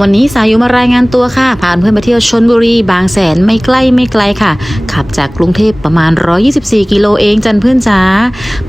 วันนี้สายุมารายงานตัวค่ะพาเพื่อนมาเที่ยวชนบุรี บางแสนไม่ใกล้ไม่ไกลค่ะ ขับจากกรุงเทพประมาณ 124 กิโลเองจันเพื่อนจ๋า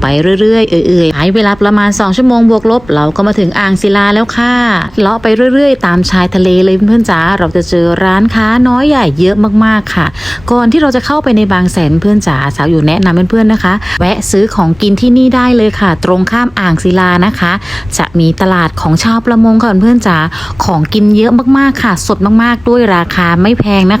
ไปเรื่อยๆ เอื่อยๆใช้เวลาประมาณ 2 ชั่วโมงบวกลบ เราก็มาถึงอ่างศิลาแล้วค่ะ เลาะไปเรื่อยๆ ตามชายทะเลเลยเพื่อนจ๋าเราจะเจอร้านค้าน้อยใหญ่เยอะมากๆค่ะ ก่อนที่เราจะเข้าไปในบางแสนเพื่อนจ๋าสาวอยู่แนะนำเพื่อนๆนะคะ แวะซื้อของกินที่นี่ได้เลยค่ะ ตรงข้ามอ่างศิลานะคะ จะมีตลาดของชาวประมงค่ะเพื่อนจ๋าของกินเยอะมากๆค่ะ สดมากๆด้วยราคาไม่แพงนะ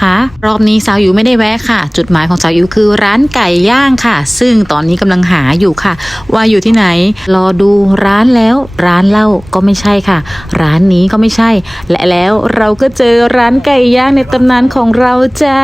คะ รอบนี้สาวอยู่ไม่ได้แวะค่ะ จุดหมายของสาวอยู่คือร้านไก่ย่างค่ะ ซึ่งตอนนี้กำลังหาอยู่ค่ะ ว่าอยู่ที่ไหน รอดูร้านแล้ว ร้านเล้าก็ไม่ใช่ค่ะ ร้านนี้ก็ไม่ใช่ และแล้วเราก็เจอร้านไก่ย่างในตำนานของเราจ้า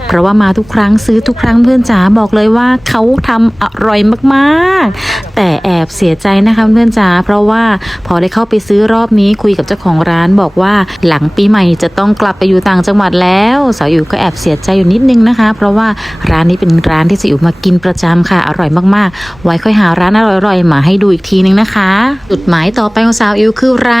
เพราะว่ามาทุกครั้งซื้อทุกครั้งเพื่อนจ๋าบอกเลยว่าเขาทำอร่อยมากๆ แต่แอบเสียใจนะคะเพื่อนจ๋าเพราะว่าพอได้เข้าไปซื้อรอบนี้คุยกับเจ้าของร้านบอกว่าหลังปีใหม่จะต้องกลับไปอยู่ต่างจังหวัดแล้วสาวอยู่ก็แอบเสียใจอยู่นิดนึงนะคะ เพราะว่าร้านนี้เป็นร้านที่สาวอยู่มากินประจำค่ะอร่อยมากๆ ไว้ค่อยหาร้านอร่อยๆมาให้ดูอีกทีนึงนะคะจุดหมายต่อไปของสาวอิวคือร้า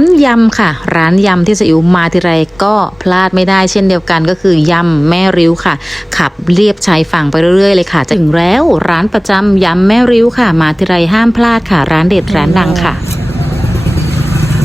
นยำค่ะ ร้านยำที่สาวอิวมาทีไรก็พลาดไม่ได้เช่นเดียวกันก็คือยำแม่ริ้วค่ะ ขับเรียบชายฝั่งไปเรื่อยๆเลยค่ะจะถึงแล้วร้านประจำยำแม่ริ้วค่ะ มาทีไรห้ามพลาดค่ะ ร้านเด็ดร้านดังค่ะ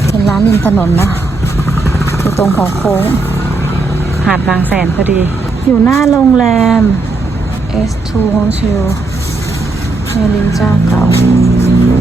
เป็นร้านริมถนนนะ ตรงหัวโค้ง หาดบางแสนพอดี อยู่หน้าโรงแรม S2 Hotel ในริมเจ้าเก่า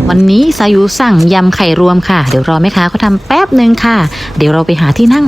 วันนี้สายุสั่งยำไข่รวมค่ะ เดี๋ยวรอแม่ค้าเขาทำแป๊บหนึ่งค่ะ เดี๋ยวเราไปหาที่นั่ง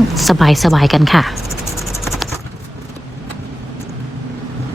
สบายๆกันค่ะ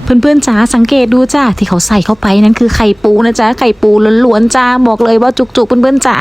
เพื่อนๆจ้าสังเกตดูจ้าที่เขาใส่เข้าไปนั้นคือไข่ปูนะจ๊ะไข่ปูล้วนๆจ้าบอกเลยว่าจุกๆเพื่อนๆจ้า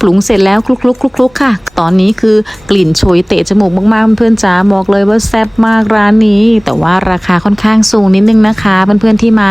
ปรุงเสร็จแล้วคลุกๆคลุกๆค่ะ ตอนนี้คือกลิ่นโชยเตะจมูกมากๆเพื่อนจ๋าบอกเลยว่าแซ่บมากร้านนี้ แต่ว่าราคาค่อนข้างสูงนิดนึงนะคะเพื่อนๆที่มา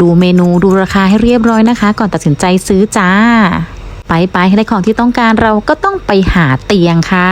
ดูเมนูดูราคาให้เรียบร้อยนะคะ ก่อนตัดสินใจซื้อจ้าไปไปให้ได้ของที่ต้องการเราก็ต้องไปหาเตียงค่ะ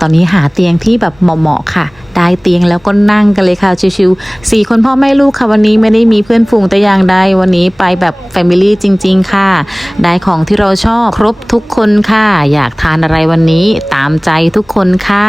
ตอนนี้หาเตียงที่แบบเหมาะๆค่ะ ได้เตียงแล้วก็นั่งกันเลยค่ะชิวๆสี่คนพ่อแม่ลูกค่ะวันนี้ไม่ได้มีเพื่อนฝูงแต่อย่างใดวันนี้ไปแบบแฟมิลี่จริง ๆ ค่ะ ได้ของที่เราชอบครบทุกคนค่ะ อยากทานอะไรวันนี้ตามใจทุกคนค่ะ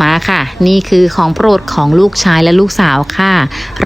มาค่ะ นี่คือของโปรดของลูกชายและลูกสาวค่ะ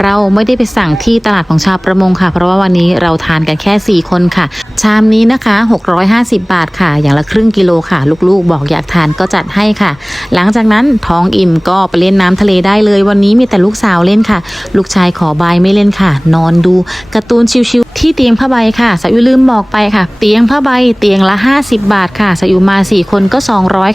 เราไม่ได้ไปสั่งที่ตลาดของชาวประมงค่ะ เพราะว่าวันนี้เราทานกันแค่ 4 คนค่ะ ชามนี้นะคะ 650 บาทค่ะ อย่างละครึ่งกิโลค่ะ ลูกๆ บอกอยากทานก็จัดให้ค่ะ หลังจากนั้นท้องอิ่มก็ไปเล่นน้ำทะเลได้เลย วันนี้มีแต่ลูกสาวเล่นค่ะ ลูกชายขอบายไม่เล่นค่ะ นอนดูการ์ตูนชิวๆที่เตียงผ้าใบค่ะสายุลืมบอกไปค่ะ เตียงผ้าใบเตียงละ 50 บาทค่ะสายุมา 4 คนก็ 200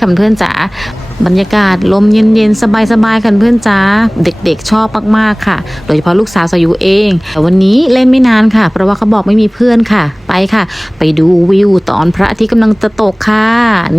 ค่ะเพื่อนจ๋า บรรยากาศลมเย็นๆ สบายๆ กันเพื่อนจ้า เด็กๆ ชอบมากๆค่ะ โดยเฉพาะลูกสาวสายุเอง แต่วันนี้เล่นไม่นานค่ะ เพราะว่าเขาบอกไม่มีเพื่อนค่ะ ไปค่ะ ไปดูวิวตอนพระอาทิตย์กำลังจะตกค่ะ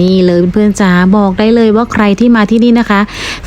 นี่เลยเพื่อนๆจ้าบอกได้เลยว่าใครที่มาที่นี่นะคะ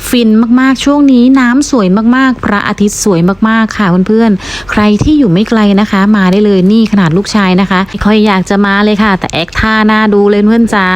ฟินมากๆช่วงนี้น้ำสวยมากๆ พระอาทิตย์สวยมากๆค่ะเพื่อนๆใครที่อยู่ไม่ไกลนะคะ มาได้เลยนี่ขนาดลูกชายนะคะไม่ค่อยอยากจะมาเลยค่ะ แต่แอคท่าหน้าดูเลยเพื่อนจ้า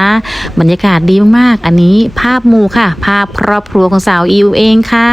บรรยากาศดีมากๆอันนี้ภาพหมู่ค่ะ ภาพครอบครัวของสาวอิวเองค่ะ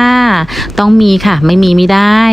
ต้องมีค่ะ ไม่มีไม่ได้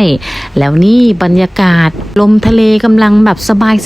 แล้วนี่บรรยากาศ ลมทะเลกำลังแบบ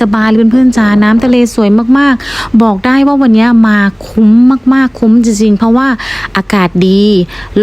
สบายๆเลยเพื่อนๆจ้าน้ำทะเลสวยมากๆ บอกได้ว่าวันนี้มาคุ้มมากๆ คุ้มจริงๆ เพราะว่าอากาศดี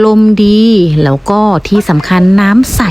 ลมดี แล้วก็ที่สำคัญน้ำใส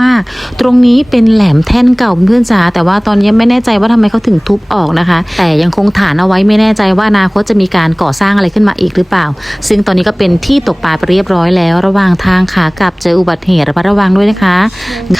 มากๆ ตรงนี้เป็นแหลมแท่นเก่าเพื่อนๆจ้าแต่ว่าตอนนี้ไม่แน่ใจว่าทำไมเขาถึงทุบออกนะคะ แต่ยังคงฐานเอาไว้ไม่แน่ใจว่าอนาคตจะมีการก่อสร้างอะไรขึ้นมาอีกหรือเปล่า ซึ่งตอนนี้ก็เป็นที่ตกปลาไปเรียบร้อยแล้ว ระหว่างทางขากลับเจออุบัติเหตุระมัดระวังด้วยนะคะ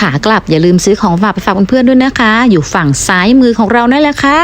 ขากลับอย่าลืมซื้อของฝากไปฝากเพื่อนๆด้วยนะคะ อยู่ฝั่งซ้ายมือของเรานั่นแหละค่ะ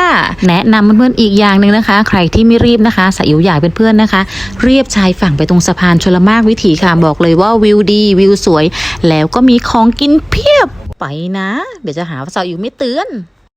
แนะนำเพื่อนๆอีกอย่างหนึ่งนะคะ ใครที่ไม่รีบนะคะสายอิ๋วอยากเป็นเพื่อนนะคะ เรียบชายฝั่งไปตรงสะพานชลมากวิถีค่ะบอกเลยว่าวิวดีวิวสวย แล้วก็มีของกินเพียบไปนะ เดี๋ยวจะหาว่าสาวอิ๋วไม่เตือน